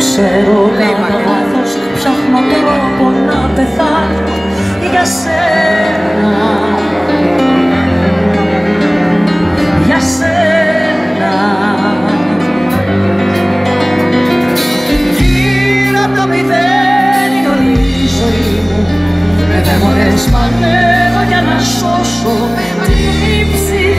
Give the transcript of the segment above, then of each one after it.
ξέρω κανένα λάθος Ψάχνω να πεθάνω για σένα.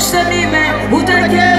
σε μη με ούτε και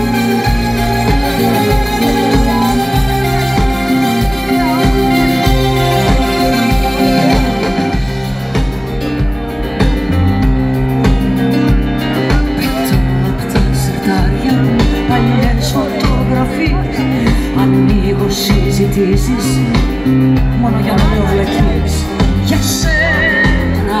μόνο για να προβλακείς για σένα.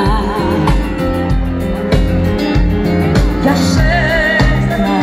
Για σένα.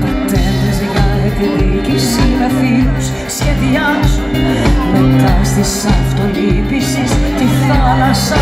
Πατέντες για εκδίκηση με φίλους σχεδιάζω. Μετά στις αυτολύπησεις τη θάλασσα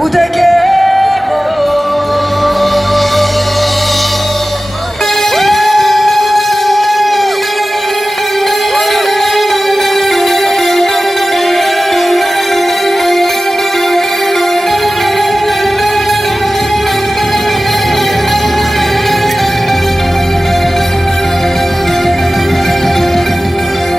O DQ